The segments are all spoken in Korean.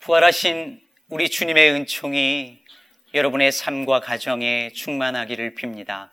부활하신 우리 주님의 은총이 여러분의 삶과 가정에 충만하기를 빕니다.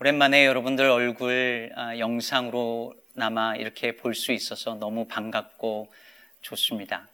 오랜만에 여러분들 얼굴 아, 영상으로 남아 이렇게 볼 수 있어서 너무 반갑고 좋습니다.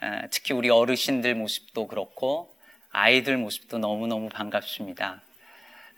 아, 특히 우리 어르신들 모습도 그렇고 아이들 모습도 너무너무 반갑습니다.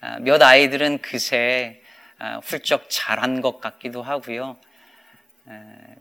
아, 몇 아이들은 그새 훌쩍 자란 것 같기도 하고요.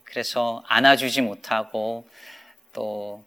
그래서 안아주지 못하고 또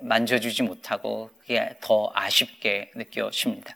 만져주지 못하고 그게 더 아쉽게 느껴집니다.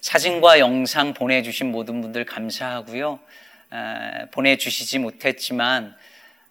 사진과 영상 보내주신 모든 분들 감사하고요. 보내주시지 못했지만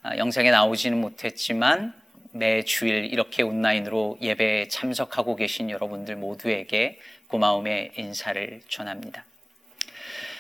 아, 영상에 나오지는 못했지만 매 주일 이렇게 온라인으로 예배에 참석하고 계신 여러분들 모두에게 고마움의 인사를 전합니다.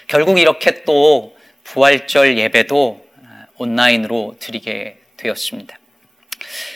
결국 이렇게 또 부활절 예배도 아, 온라인으로 드리게 되었습니다.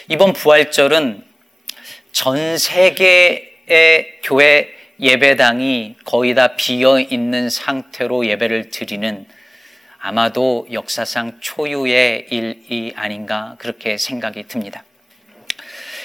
이번 부활절은 전 세계의 교회 예배당이 거의 다 비어 있는 상태로 예배를 드리는 아마도 역사상 초유의 일이 아닌가 그렇게 생각이 듭니다.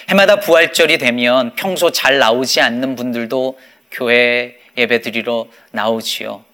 해마다 부활절이 되면 평소 잘 나오지 않는 분들도 교회 예배 드리러 나오지요.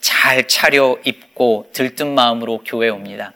잘 차려 입고 들뜬 마음으로 교회 옵니다.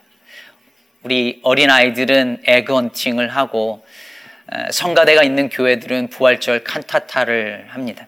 우리 어린아이들은 에그헌팅을 하고 성가대가 있는 교회들은 부활절 칸타타를 합니다.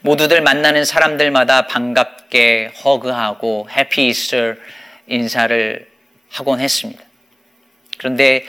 모두들 만나는 사람들마다 반갑게 허그하고 해피 이스터 인사를 하곤 했습니다. 그런데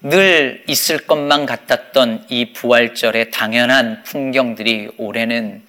늘 있을 것만 같았던 이 부활절의 당연한 풍경들이 올해는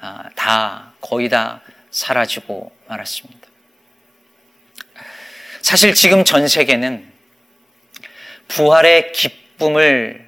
아, 다 거의 다 사라지고 말았습니다. 사실 지금 전 세계는 부활의 기쁨을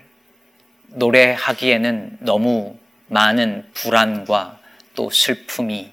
노래하기에는 너무 많은 불안과 또 슬픔이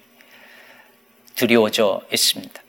드리워져 있습니다.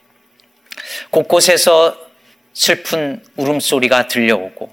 곳곳에서 슬픈 울음소리가 들려오고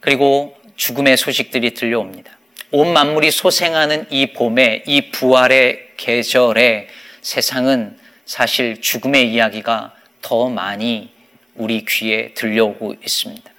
그리고 죽음의 소식들이 들려옵니다. 온 만물이 소생하는 이 봄에 이 부활의 계절에 세상은 사실 죽음의 이야기가 더 많이 우리 귀에 들려오고 있습니다.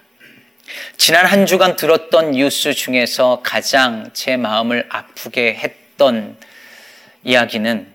지난 한 주간 들었던 뉴스 중에서 가장 제 마음을 아프게 했던 이야기는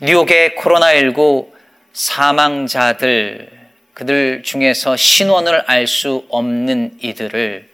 뉴욕의 코로나19 사망자들, 그들 중에서 신원을 알 수 없는 이들을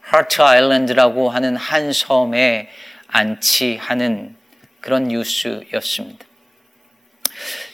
하트 아일랜드라고 하는 한 섬에 안치하는 그런 뉴스였습니다.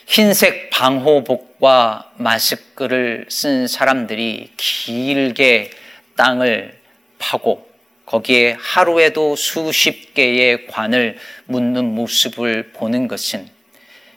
흰색 방호복과 마스크를 쓴 사람들이 길게 땅을 파고 거기에 하루에도 수십 개의 관을 묻는 모습을 보는 것은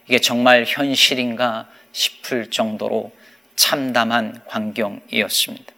이게 정말 현실인가 싶을 정도로 참담한 광경이었습니다.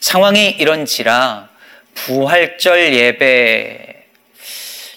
상황이 이런지라 부활절 예배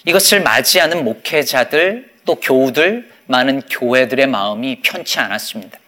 이것을 맞이하는 목회자들 또 교우들 많은 교회들의 마음이 편치 않았습니다.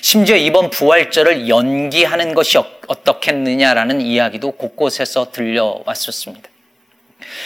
심지어 이번 부활절을 연기하는 것이 어, 어떻겠느냐라는 이야기도 곳곳에서 들려왔었습니다.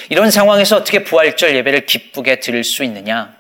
이런 상황에서 어떻게 부활절 예배를 기쁘게 드릴 수 있느냐?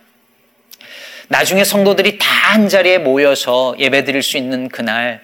나중에 성도들이 다 한 자리에 모여서 예배 드릴 수 있는 그날,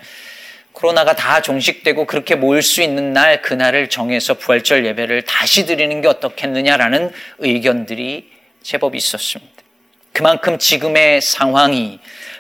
코로나가 다 종식되고 그렇게 모일 수 있는 날, 그날을 정해서 부활절 예배를 다시 드리는 게 어떻겠느냐라는 의견들이 제법 있었습니다. 그만큼 지금의 상황이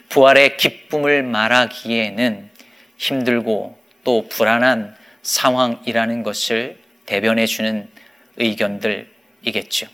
부활의 기쁨을 말하기에는 힘들고 또 불안한 상황이라는 것을 대변해 주는 의견들이겠죠.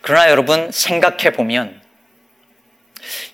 그러나 여러분 생각해 보면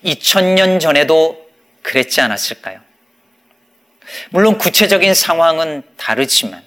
2000년 전에도 그랬지 않았을까요? 물론 구체적인 상황은 다르지만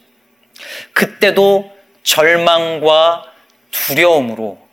그때도 절망과 두려움으로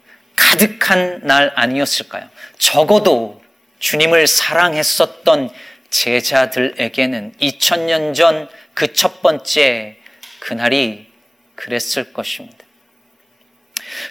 가득한 날 아니었을까요? 적어도 주님을 사랑했었던 제자들에게는 2000년 전 그 첫 번째 그날이 그랬을 것입니다.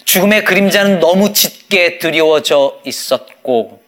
죽음의 그림자는 너무 짙게 드리워져 있었고,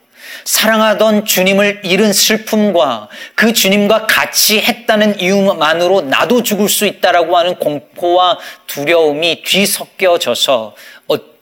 사랑하던 주님을 잃은 슬픔과 그 주님과 같이 했다는 이유만으로 나도 죽을 수 있다라고 하는 공포와 두려움이 뒤섞여져서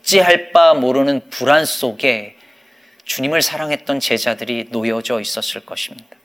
어찌할 바 모르는 불안 속에 주님을 사랑했던 제자들이 놓여져 있었을 것입니다.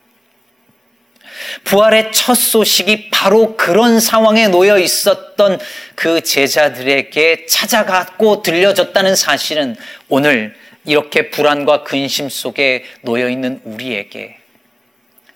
부활의 첫 소식이 바로 그런 상황에 놓여 있었던 그 제자들에게 찾아갔고 들려졌다는 사실은 오늘 이렇게 불안과 근심 속에 놓여 있는 우리에게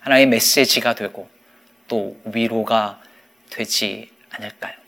하나의 메시지가 되고 또 위로가 되지 않을까요?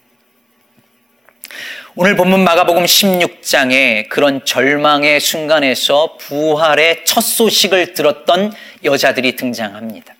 오늘 본문 마가복음 16장에 그런 절망의 순간에서 부활의 첫 소식을 들었던 여자들이 등장합니다.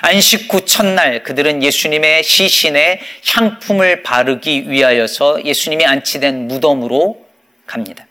안식 후 첫날 그들은 예수님의 시신에 향품을 바르기 위하여서 예수님이 안치된 무덤으로 갑니다.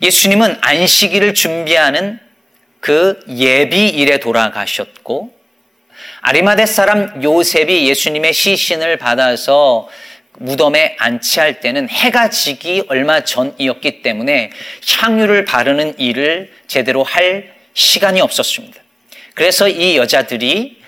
예수님은 안식일을 준비하는 그 예비일에 돌아가셨고 아리마대 사람 요셉이 예수님의 시신을 받아서 무덤에 안치할 때는 해가 지기 얼마 전이었기 때문에 향유를 바르는 일을 제대로 할 시간이 없었습니다. 그래서 이 여자들이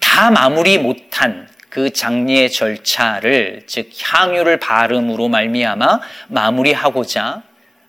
다 마무리 못한 그 장례 절차를 즉 향유를 바름으로 말미암아 마무리하고자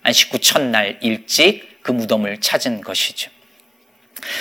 안식 후 첫날 일찍 그 무덤을 찾은 것이죠.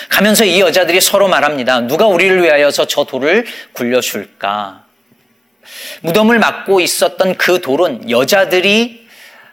가면서 이 여자들이 서로 말합니다. 누가 우리를 위하여서 저 돌을 굴려줄까? 무덤을 막고 있었던 그 돌은 여자들이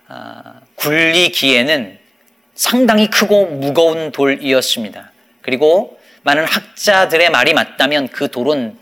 아, 굴리기에는 상당히 크고 무거운 돌이었습니다. 그리고 많은 학자들의 말이 맞다면 그 돌은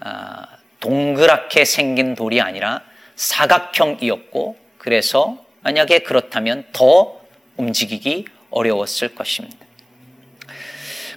아, 동그랗게 생긴 돌이 아니라 사각형이었고 그래서 만약에 그렇다면 더 움직이기 어려웠을 것입니다.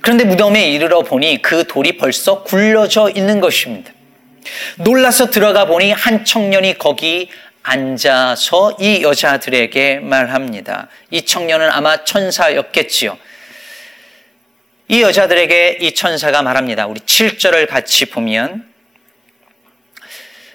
그런데 무덤에 이르러 보니 그 돌이 벌써 굴려져 있는 것입니다. 놀라서 들어가 보니 한 청년이 거기 앉아서 이 여자들에게 말합니다. 이 청년은 아마 천사였겠지요. 이 여자들에게 이 천사가 말합니다. 우리 7절을 같이 보면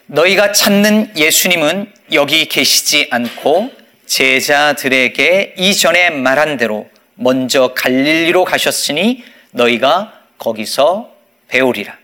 너희가 찾는 예수님은 여기 계시지 않고 제자들에게 이전에 말한 대로 먼저 갈릴리로 가셨으니 너희가 거기서 배우리라.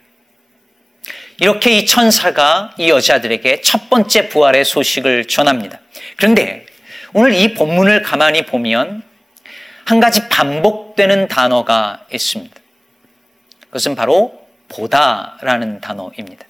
이렇게 이 천사가 이 여자들에게 첫 번째 부활의 소식을 전합니다. 그런데 오늘 이 본문을 가만히 보면 한 가지 반복되는 단어가 있습니다. 그것은 바로 보다라는 단어입니다.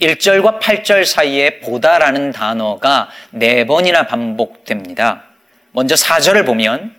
1절과 8절 사이에 보다라는 단어가 네 번이나 반복됩니다. 먼저 4절을 보면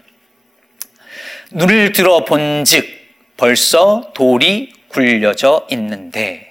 눈을 들어 본즉 벌써 돌이 굴려져 있는데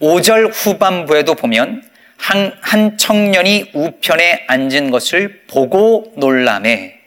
5절 후반부에도 보면 한, 한 청년이 우편에 앉은 것을 보고 놀라매.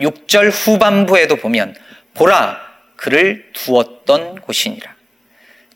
6절 후반부에도 보면 보라 그를 두었던 곳이니라.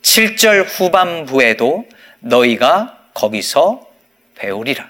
7절 후반부에도 너희가 거기서 배우리라.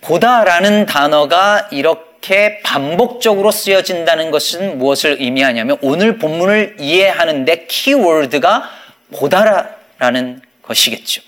보다라는 단어가 이렇게 반복적으로 쓰여진다는 것은 무엇을 의미하냐면 오늘 본문을 이해하는데 키워드가 보다라는 것이겠죠.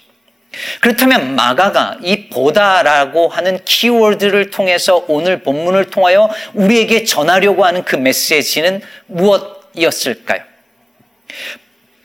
그렇다면 마가가 이 보다라고 하는 키워드를 통해서 오늘 본문을 통하여 우리에게 전하려고 하는 그 메시지는 무엇이었을까요?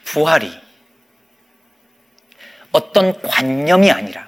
부활이 어떤 관념이 아니라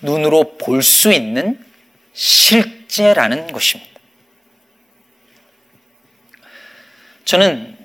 눈으로 볼 수 있는 실제라는 것입니다. 저는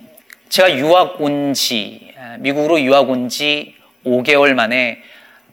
제가 유학 온 지 미국으로 유학 온 지 5개월 만에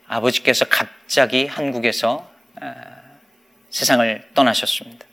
아버지께서 갑자기 한국에서 세상을 떠나셨습니다.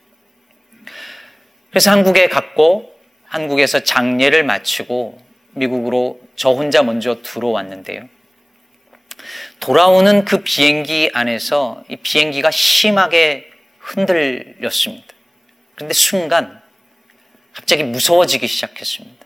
그래서 한국에 갔고 한국에서 장례를 마치고 미국으로 저 혼자 먼저 들어왔는데요. 돌아오는 그 비행기 안에서 이 비행기가 심하게 흔들렸습니다. 그런데 순간 갑자기 무서워지기 시작했습니다.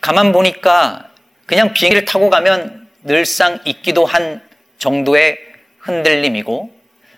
가만 보니까 그냥 비행기를 타고 가면 늘상 있기도 한 정도의 흔들림이고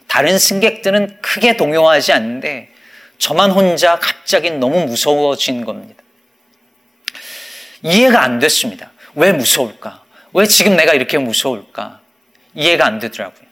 다른 승객들은 크게 동요하지 않는데 저만 혼자 갑자기 너무 무서워진 겁니다. 이해가 안 됐습니다. 왜 무서울까? 왜 지금 내가 이렇게 무서울까? 이해가 안 되더라고요.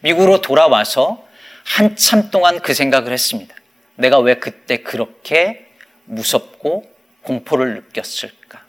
미국으로 돌아와서 한참 동안 그 생각을 했습니다. 내가 왜 그때 그렇게 무섭고 공포를 느꼈을까?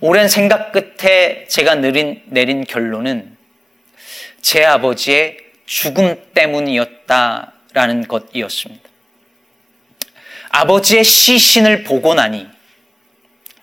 오랜 생각 끝에 제가 내린, 내린 결론은 제 아버지의 죽음 때문이었다라는 것이었습니다. 아버지의 시신을 보고 나니,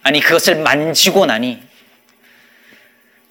아니, 그것을 만지고 나니,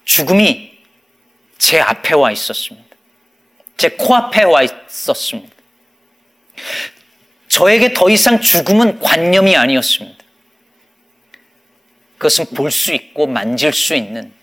죽음이 제 앞에 와 있었습니다. 제 코앞에 와 있었습니다. 저에게 더 이상 죽음은 관념이 아니었습니다. 그것은 볼 수 있고 만질 수 있는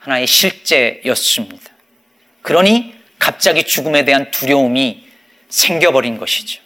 하나의 실제였습니다. 그러니 갑자기 죽음에 대한 두려움이 생겨버린 것이죠.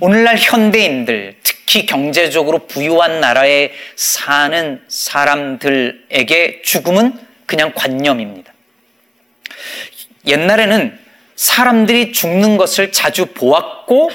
오늘날 현대인들, 특히 경제적으로 부유한 나라에 사는 사람들에게 죽음은 그냥 관념입니다. 옛날에는 사람들이 죽는 것을 자주 보았고,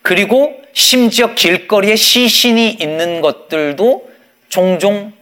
그리고 심지어 길거리에 시신이 있는 것들도 종종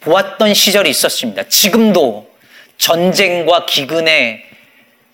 보았던 시절이 있었습니다. 지금도 전쟁과 기근에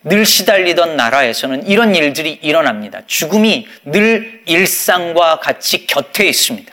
늘 시달리던 나라에서는 이런 일들이 일어납니다. 죽음이 늘 일상과 같이 곁에 있습니다.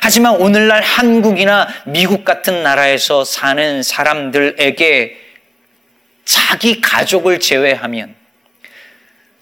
하지만 오늘날 한국이나 미국 같은 나라에서 사는 사람들에게 자기 가족을 제외하면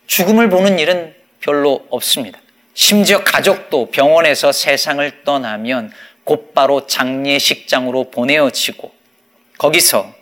죽음을 보는 일은 별로 없습니다. 심지어 가족도 병원에서 세상을 떠나면 곧바로 장례식장으로 보내어지고 거기서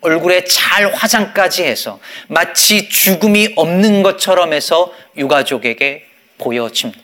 얼굴에 잘 화장까지 해서 마치 죽음이 없는 것처럼 해서 유가족에게 보여집니다.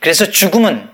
그래서 죽음은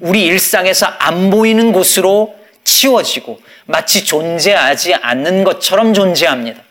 우리 일상에서 안 보이는 곳으로 치워지고 마치 존재하지 않는 것처럼 존재합니다.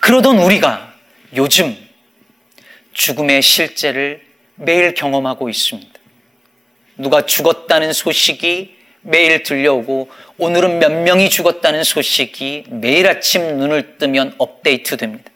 그러던 우리가 요즘 죽음의 실제를 매일 경험하고 있습니다. 누가 죽었다는 소식이 매일 들려오고 오늘은 몇 명이 죽었다는 소식이 매일 아침 눈을 뜨면 업데이트 됩니다.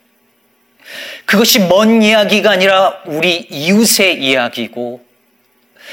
그것이 먼 이야기가 아니라 우리 이웃의 이야기고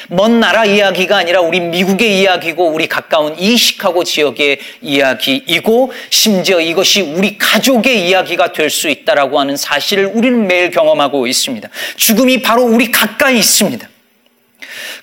먼 나라 이야기가 아니라 우리 미국의 이야기고 우리 가까운 이 시카고 지역의 이야기이고 심지어 이것이 우리 가족의 이야기가 될 수 있다라고 하는 사실을 우리는 매일 경험하고 있습니다. 죽음이 바로 우리 가까이 있습니다.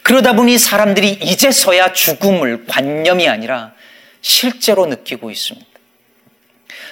그러다 보니 사람들이 이제서야 죽음을 관념이 아니라 실제로 느끼고 있습니다.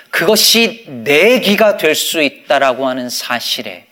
그것이 내기가 될 수 있다라고 하는 사실에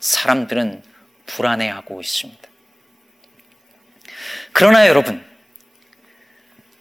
사람들은 불안해하고 있습니다. 그러나 여러분,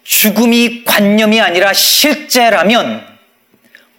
죽음이 관념이 아니라 실제라면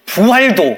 부활도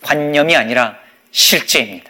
관념이 아니라 실제입니다.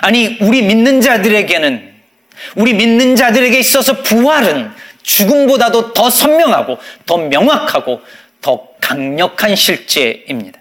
아니, 우리 믿는 자들에게는 우리 믿는 자들에게 있어서 부활은 죽음보다도 더 선명하고 더 명확하고 더 강력한 실제입니다.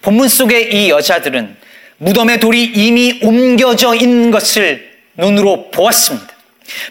본문 속의 이 여자들은 무덤의 돌이 이미 옮겨져 있는 것을 눈으로 보았습니다.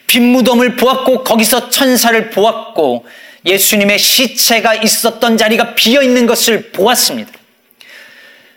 빈 무덤을 보았고 거기서 천사를 보았고 예수님의 시체가 있었던 자리가 비어 있는 것을 보았습니다.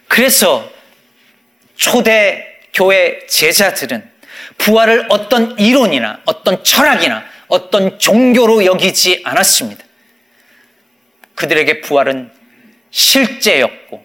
그래서 초대 교회 제자들은 부활을 어떤 이론이나 어떤 철학이나 어떤 종교로 여기지 않았습니다. 그들에게 부활은 실제였고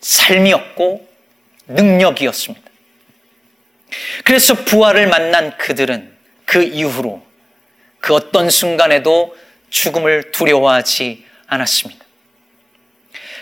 삶이었고 능력이었습니다. 그래서 부활을 만난 그들은 그 이후로 그 어떤 순간에도 죽음을 두려워하지 않았습니다.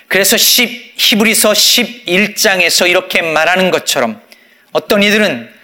그래서 10, 히브리서 11장에서 이렇게 말하는 것처럼 어떤 이들은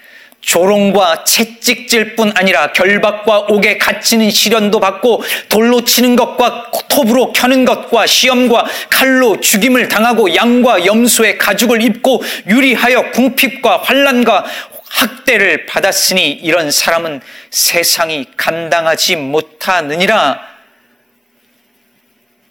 조롱과 채찍질 뿐 아니라 결박과 옥에 갇히는 시련도 받고 돌로 치는 것과 톱으로 켜는 것과 시험과 칼로 죽임을 당하고 양과 염소의 가죽을 입고 유리하여 궁핍과 환란과 학대를 받았으니 이런 사람은 세상이 감당하지 못하느니라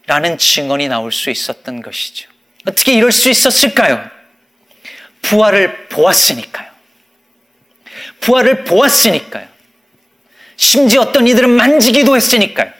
라는 증언이 나올 수 있었던 것이죠. 어떻게 이럴 수 있었을까요? 부활을 보았으니까요. 부활을 보았으니까요. 심지어 어떤 이들은 만지기도 했으니까요.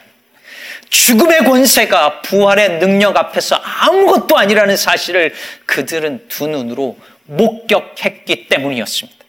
죽음의 권세가 부활의 능력 앞에서 아무것도 아니라는 사실을 그들은 두 눈으로 목격했기 때문이었습니다.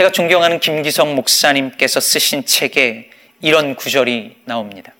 제가 존경하는 김기성 목사님께서 쓰신 책에 이런 구절이 나옵니다.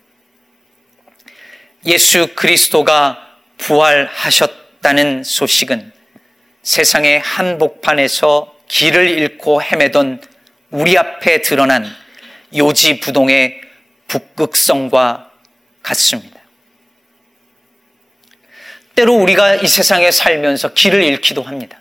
예수 그리스도가 부활하셨다는 소식은 세상의 한복판에서 길을 잃고 헤매던 우리 앞에 드러난 때로 우리가 이 세상에 살면서 길을 잃기도 합니다.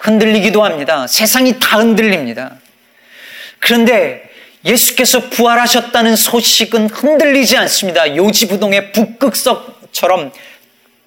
흔들리기도 합니다. 세상이 다 흔들립니다. 그런데 예수께서 부활하셨다는 소식은 흔들리지 않습니다. 요지부동의 북극석처럼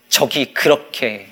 적이 그렇게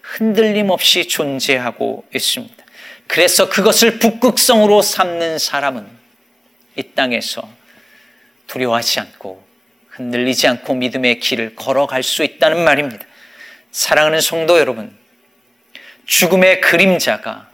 흔들림 없이 존재하고 있습니다. 그래서 그것을 북극성으로 삼는 사람은 이 땅에서 두려워하지 않고 흔들리지 않고 믿음의 길을 걸어갈 수 있다는 말입니다. 사랑하는 성도 여러분, 죽음의 그림자가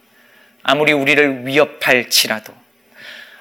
아무리 우리를 위협할지라도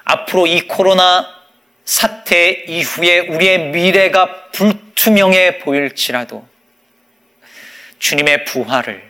앞으로 이 코로나 사태 이후에 우리의 미래가 불투명해 보일지라도 주님의 부활을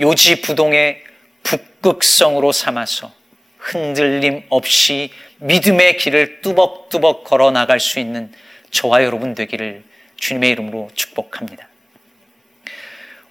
요지부동의 북극성으로 삼아서 흔들림 없이 믿음의 길을 뚜벅뚜벅 걸어 나갈 수 있는 저와 여러분 되기를 주님의 이름으로 축복합니다.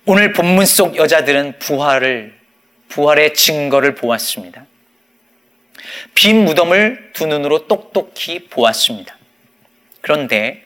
오늘 본문 속 여자들은 부활을 부활의 증거를 보았습니다. 빈 무덤을 두 눈으로 똑똑히 보았습니다. 그런데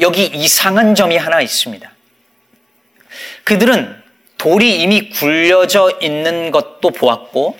여기 이상한 점이 하나 있습니다. 그들은 돌이 이미 굴려져 있는 것도 보았고,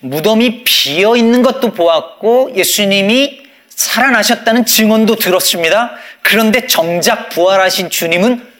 무덤이 비어 있는 것도 보았고, 예수님이 살아나셨다는 증언도 들었습니다. 그런데 정작 부활하신 주님은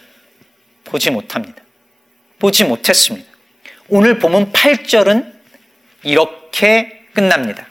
보지 못합니다. 보지 못했습니다. 오늘 보면 8절은 이렇게 끝납니다.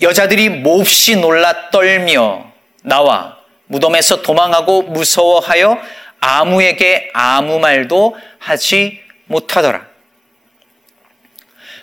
여자들이 몹시 놀라 떨며 나와 무덤에서 도망하고 무서워하여 아무에게 아무 말도 하지 못하더라.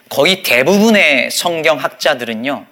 거의 대부분의 성경 학자들은요,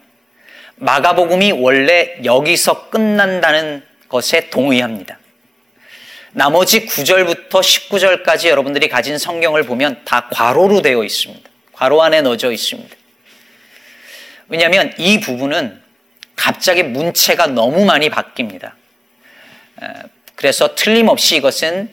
마가복음이 원래 여기서 끝난다는 것에 동의합니다. 나머지 9절부터 19절까지 여러분들이 가진 성경을 보면 다 괄호로 되어 있습니다. 괄호 안에 넣어져 있습니다. 왜냐하면 이 부분은 갑자기 문체가 너무 많이 바뀝니다. 그래서 틀림없이 이것은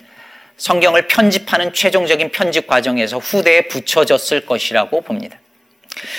성경을 편집하는 최종적인 편집 과정에서 후대에 붙여졌을 것이라고 봅니다.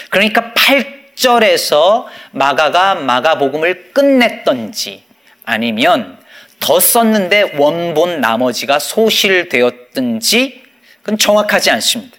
그러니까 8절에서 마가가 마가복음을 끝냈던지 아니면 더 썼는데 원본 나머지가 소실되었든지 그건 정확하지 않습니다.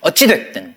어찌됐든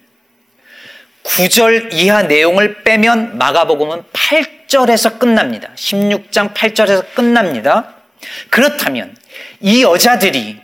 9절 이하 내용을 빼면 마가복음은 8절에서 끝납니다. 16장 8절에서 끝납니다. 그렇다면 이 여자들이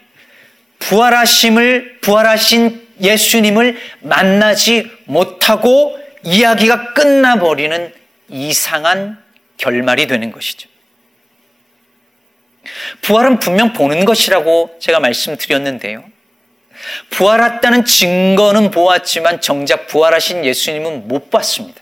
부활하심을 부활하신 예수님을 만나지 못하고 이야기가 끝나버리는 이상한 결말이 되는 것이죠. 부활은 분명 보는 것이라고 제가 말씀드렸는데요. 부활했다는 증거는 보았지만 정작 부활하신 예수님은 못 봤습니다.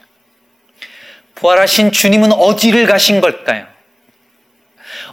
부활하신 주님은 어디를 가신 걸까요?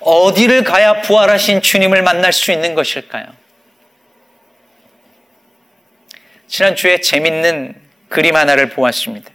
어디를 가야 부활하신 주님을 만날 수 있는 것일까요? 지난주에 재밌는 그림 하나를 보았습니다.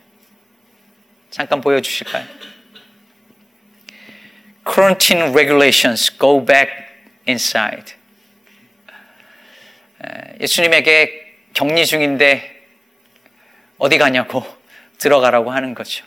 잠깐 보여주실까요? Quarantine regulations go back inside. 예수님에게 격리 중인데 어디 가냐고 들어가라고 하는 거죠.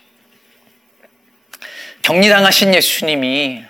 격리당하신 예수님이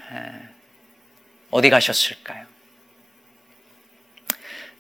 어디 가셨을까요?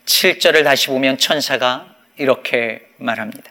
7절을 다시 보면 천사가 이렇게 말합니다.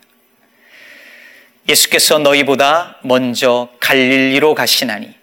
예수께서 너희보다 먼저 갈릴리로 가시나니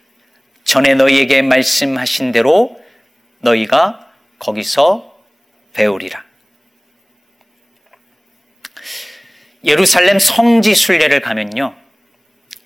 전에 너희에게 말씀하신 대로 너희가 거기서 배우리라. 예루살렘 성지 순례를 가면요.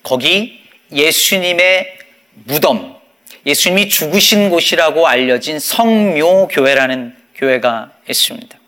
거기 예수님의 무덤, 예수님이 죽으신 곳이라고 알려진 성묘교회라는 교회가 있습니다.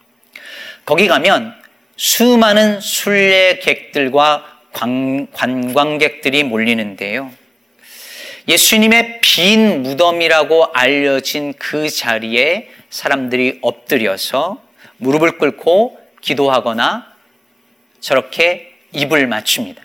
거기 가면 수많은 순례객들과 관, 관광객들이 몰리는데요. 예수님의 빈 무덤이라고 알려진 그 자리에 사람들이 엎드려서 무릎을 꿇고 기도하거나 저렇게 입을 맞춥니다.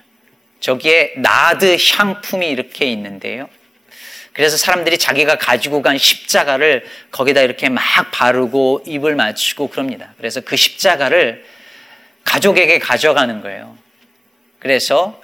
저기에 나드 향품이 이렇게 있는데요. 그래서 사람들이 자기가 가지고 간 십자가를 거기다 이렇게 막 바르고 입을 맞추고 그럽니다. 그래서 그 십자가를 가족에게 가져가는 거예요. 그래서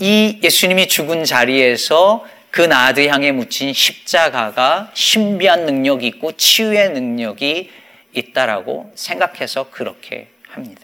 이 예수님이 죽은 자리에서 그 나드 향에 묻힌 십자가가 신비한 능력이 있고 치유의 능력이 있다라고 생각해서 그렇게 합니다.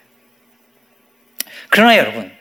그러나 여러분,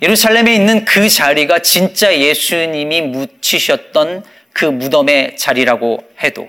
예루살렘에 있는 그 자리가 진짜 예수님이 묻히셨던 그 무덤의 자리라고 해도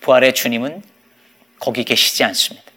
부활의 주님은 거기 계시지 않습니다.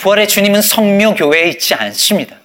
부활의 주님은 성묘 교회에 있지 않습니다.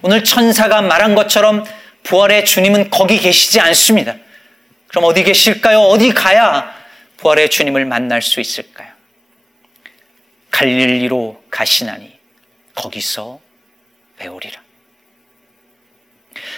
오늘 천사가 말한 것처럼 부활의 주님은 거기 계시지 않습니다. 그럼 어디 계실까요? 어디 가야 부활의 주님을 만날 수 있을까요? 갈릴리로 가시나니 거기서 배우리라.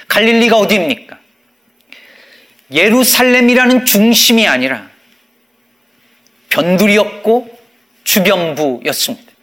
갈릴리가 어디입니까? 예루살렘이라는 중심이 아니라 변두리였고 주변부였습니다.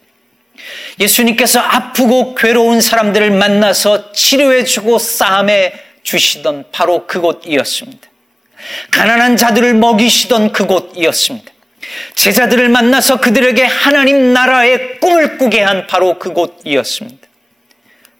예수님께서 아프고 괴로운 사람들을 만나서 치료해주고 싸움해 주시던 바로 그곳이었습니다. 가난한 자들을 먹이시던 그곳이었습니다. 제자들을 만나서 그들에게 하나님 나라의 꿈을 꾸게 한 바로 그곳이었습니다.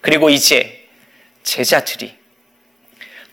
그리고 이제 제자들이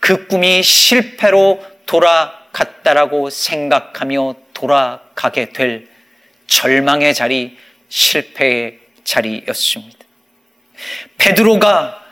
그 꿈이 실패로 돌아갔다라고 생각하며 돌아가게 될 절망의 자리, 실패의 자리였습니다. 베드로가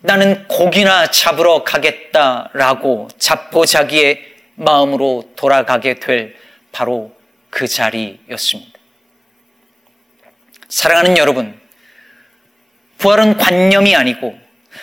나는 고기나 잡으러 가겠다라고 자포자기의 마음으로 돌아가게 될 바로 그 자리였습니다. 사랑하는 여러분, 부활은 관념이 아니고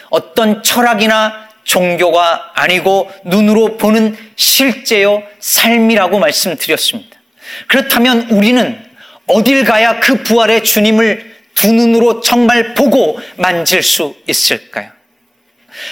어떤 철학이나 종교가 아니고 눈으로 보는 실제요 삶이라고 말씀드렸습니다. 그렇다면 우리는 어딜 가야 그 부활의 주님을 두 눈으로 정말 보고 만질 수 있을까요?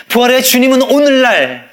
부활의 주님은 오늘날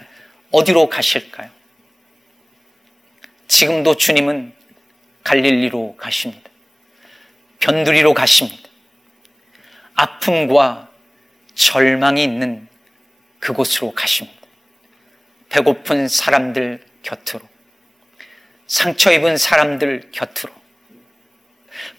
어디로 가실까요? 지금도 주님은 갈릴리로 가십니다. 변두리로 가십니다. 아픔과 절망이 있는 그곳으로 가십니다. 배고픈 사람들 곁으로, 상처 입은 사람들 곁으로,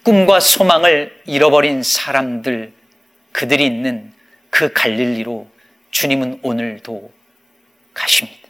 꿈과 소망을 잃어버린 사람들, 그들이 있는 그 갈릴리로 주님은 오늘도 가십니다.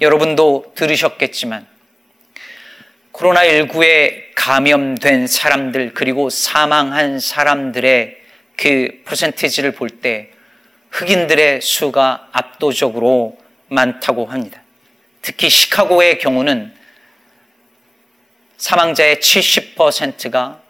여러분도 들으셨겠지만, 코로나19에 감염된 사람들, 그리고 사망한 사람들의 그 퍼센티지를 볼 때 흑인들의 수가 압도적으로 많다고 합니다. 특히 시카고의 경우는 사망자의 70%가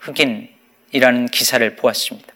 흑인이라는 기사를 보았습니다.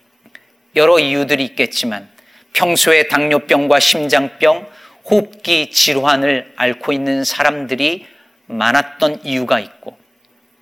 여러 이유들이 있겠지만 평소에 당뇨병과 심장병, 호흡기 질환을 앓고 있는 사람들이 많았던 이유가 있고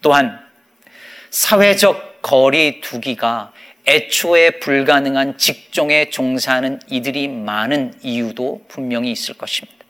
또한 사회적 거리 두기가 애초에 불가능한 직종에 종사하는 이들이 많은 이유도 분명히 있을 것입니다.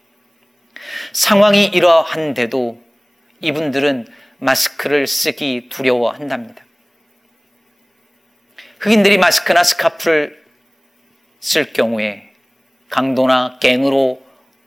상황이 이러한데도 이분들은 마스크를 쓰기 두려워한답니다. 흑인들이 마스크나 스카프를 쓸 경우에 강도나 갱으로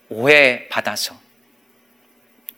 오해받아서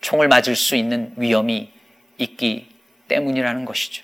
총을 맞을 수 있는 위험이 있기 때문이라는 것이죠.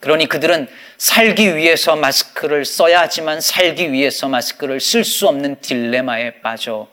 그러니 그들은 살기 위해서 마스크를 써야 하지만 살기 위해서 마스크를 쓸 수 없는 딜레마에 빠져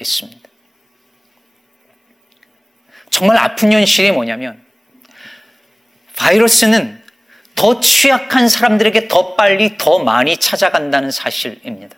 있습니다. 정말 아픈 현실이 뭐냐면 바이러스는 더 취약한 사람들에게 더 빨리 더 많이 찾아간다는 사실입니다.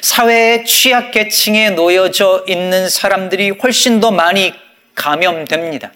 사회의 취약계층에 놓여져 있는 사람들이 훨씬 더 많이 감염됩니다.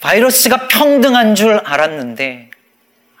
바이러스가 평등한 줄 알았는데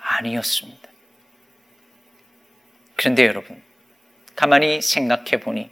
아니었습니다. 그런데 여러분, 가만히 생각해 보니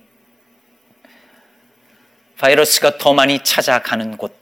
바이러스가 더 많이 찾아가는 곳,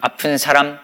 아픈 사람,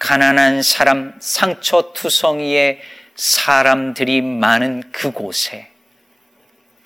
가난한 사람, 상처 투성이의 사람들이 많은 그곳에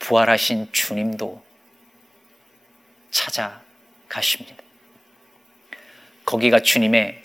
부활하신 주님도 찾아가십니다. 거기가 주님의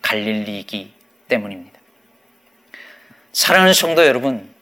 갈릴리이기 때문입니다. 사랑하는 성도 여러분,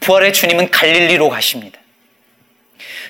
부활의 주님은 갈릴리로 가십니다.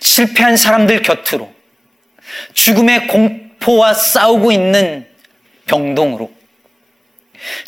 실패한 사람들 곁으로, 죽음의 공포와 싸우고 있는 병동으로,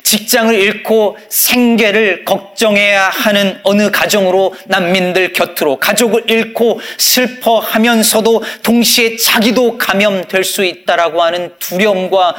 직장을 잃고 생계를 걱정해야 하는 어느 가정으로 난민들 곁으로 가족을 잃고 슬퍼하면서도 동시에 자기도 감염될 수 있다라고 하는 두려움과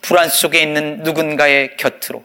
불안 속에 있는 누군가의 곁으로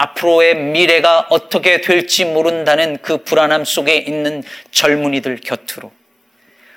앞으로의 미래가 어떻게 될지 모른다는 그 불안함 속에 있는 젊은이들 곁으로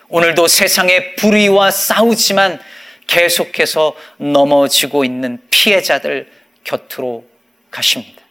오늘도 세상의 불의와 싸우지만 계속해서 넘어지고 있는 피해자들 곁으로 가십니다.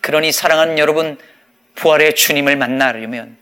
그러니 사랑하는 여러분, 부활의 주님을 만나려면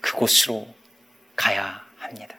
그곳으로 가야 합니다.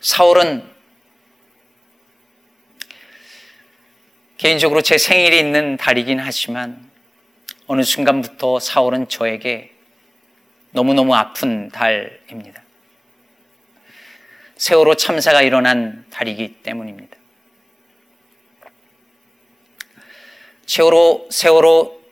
사울은 개인적으로 제 생일이 있는 달이긴 하지만 어느 순간부터 사울은 저에게 너무너무 아픈 달입니다. 세월호 참사가 일어난 달이기 때문입니다. 세월호, 세월호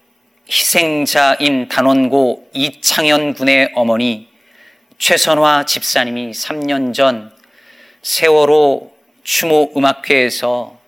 희생자인 단원고 이창현 군의 어머니 최선화 집사님이 3년 전 세월호 추모 음악회에서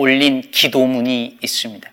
올린 기도문이 있습니다.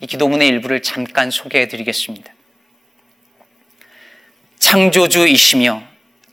이 기도문의 일부를 잠깐 소개해 드리겠습니다. 창조주이시며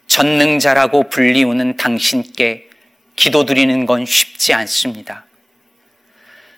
전능자라고 불리우는 당신께 기도드리는 건 쉽지 않습니다.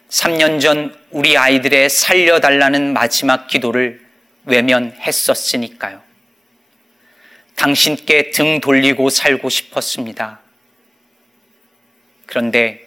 3년 전 우리 아이들의 살려달라는 마지막 기도를 외면했었으니까요. 당신께 등 돌리고 살고 싶었습니다. 그런데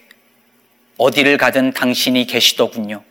어디를 가든 당신이 계시더군요.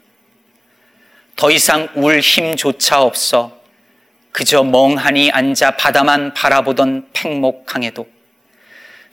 더 이상 울 힘조차 없어 그저 멍하니 앉아 바다만 바라보던 팽목항에도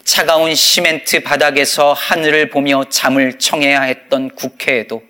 차가운 시멘트 바닥에서 하늘을 보며 잠을 청해야 했던 국회에도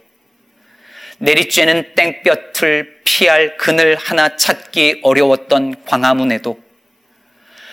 내리쬐는 땡볕을 피할 그늘 하나 찾기 어려웠던 광화문에도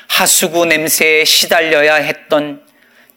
하수구 냄새에 시달려야 했던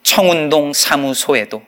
청운동 사무소에도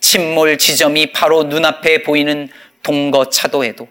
침몰 지점이 바로 눈앞에 보이는 동거차도에도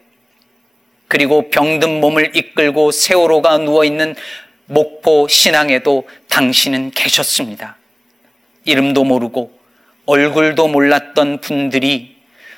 그리고 병든 몸을 이끌고 세월호가 누워있는 목포 신앙에도 당신은 계셨습니다. 이름도 모르고 얼굴도 몰랐던 분들이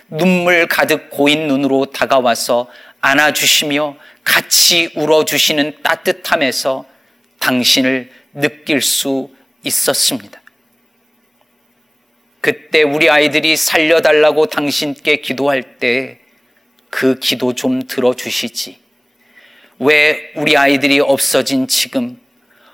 눈물 가득 고인 눈으로 다가와서 안아주시며 같이 울어주시는 따뜻함에서 당신을 느낄 수 있었습니다. 그때 우리 아이들이 살려달라고 당신께 기도할 때 그 기도 좀 들어주시지. 왜 우리 아이들이 없어진 지금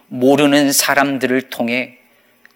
모르는 사람들을 통해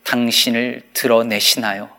당신을 드러내시나요?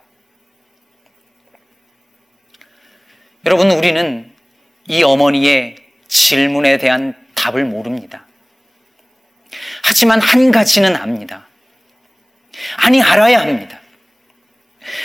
여러분, 우리는 이 어머니의 질문에 대한 답을 모릅니다. 하지만 한 가지는 압니다. 아니, 알아야 합니다.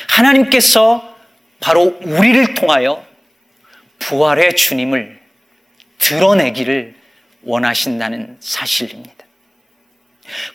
하나님께서 바로 우리를 통하여 부활의 주님을 드러내기를 원하신다는 사실입니다.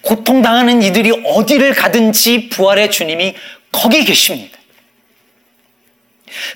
고통당하는 이들이 어디를 가든지 부활의 주님이 거기 계십니다.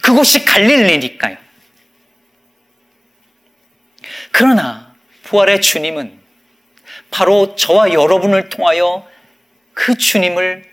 그곳이 갈릴리니까요. 그러나 부활의 주님은 바로 저와 여러분을 통하여 그 주님을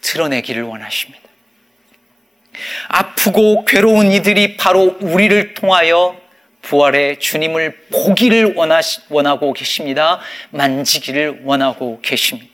드러내기를 원하십니다. 아프고 괴로운 이들이 바로 우리를 통하여 부활의 주님을 보기를 원하시, 원하고 계십니다. 만지기를 원하고 계십니다.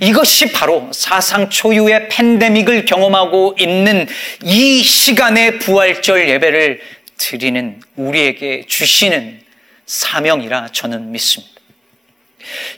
이것이 바로 사상 초유의 팬데믹을 경험하고 있는 이 시간의 부활절 예배를 드리는 우리에게 주시는 사명이라 저는 믿습니다.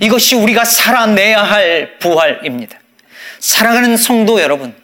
이것이 우리가 살아내야 할 부활입니다. 사랑하는 성도 여러분,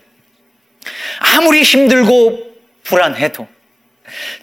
아무리 힘들고 불안해도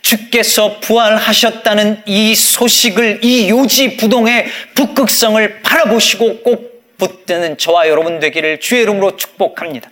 주께서 부활하셨다는 이 소식을 이 요지 부동의 북극성을 바라보시고 꼭 붙드는 저와 여러분 되기를 주의 이름으로 축복합니다.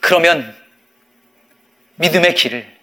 그러면 믿음의 길을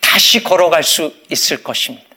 다시 걸어갈 수 있을 것입니다.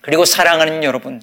그리고 사랑하는 여러분,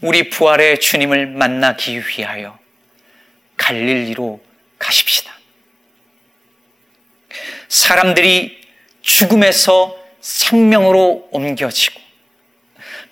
우리 부활의 주님을 만나기 위하여 갈릴리로 가십시다. 사람들이 죽음에서 생명으로 옮겨지고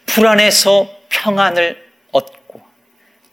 불안에서 평안을 얻고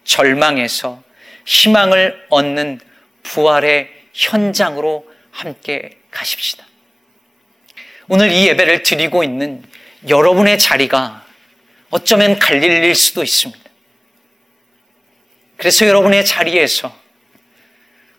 절망에서 희망을 얻는 부활의 현장으로 함께 가십시다. 오늘 이 예배를 드리고 있는 여러분의 자리가 어쩌면 갈릴일 수도 있습니다. 그래서 여러분의 자리에서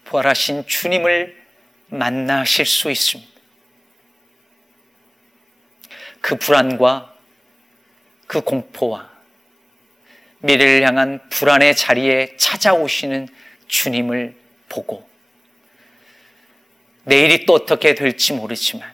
부활하신 주님을 만나실 수 있습니다. 그 불안과 그 공포와 미래를 향한 불안의 자리에 찾아오시는 주님을 보고 내일이 또 어떻게 될지 모르지만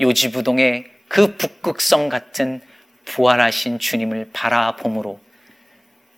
요지부동의 그 북극성 같은 부활하신 주님을 바라봄으로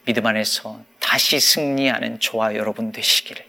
믿음 안에서 다시 승리하는 저와 여러분 되시기를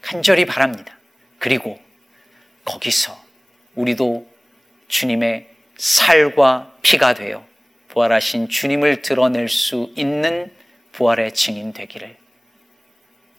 간절히 바랍니다. 그리고 거기서 우리도 주님의 살과 피가 되어 부활하신 주님을 드러낼 수 있는 부활의 증인 되기를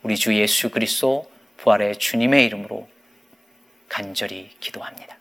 우리 주 예수 그리스도 부활의 주님의 이름으로 간절히 기도합니다.